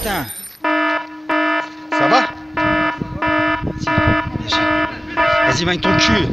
Putain. Ça va Vas-y, magne ton cul.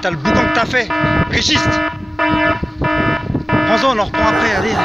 T'as le boucan que t'as fait. Régiste Prends-en, on en reprend après, allez.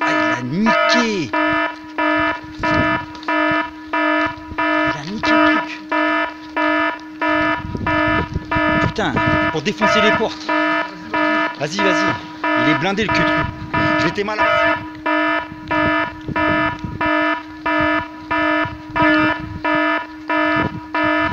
Ah, il a niqué Il a niqué le truc Pour défoncer les portes. Vas-y, vas-y. Il est blindé le cul Je l'étais mal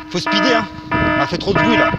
Faut speeder hein. On a fait trop de bruit là.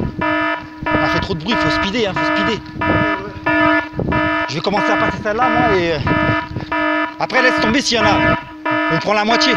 On a fait trop de bruit, faut speeder hein, faut speeder. Je vais commencer à passer celle-là moi et... Après laisse tomber s'il y en a. On prend la moitié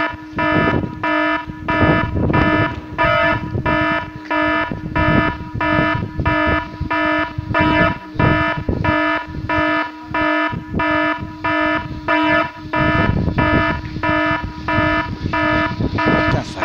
Putain, ça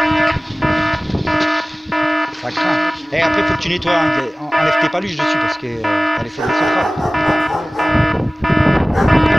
Et après, faut que tu nettoies. Enlève tes paluches dessus parce que euh, t'as laissé des surfaces.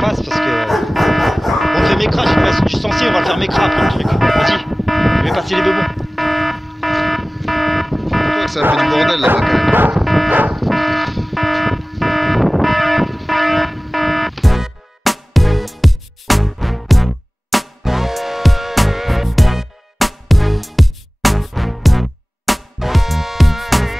Passe parce que. On fait mécra, je passe du sensé, on va le faire mécra après le truc. Vas-y, je vais passer les même.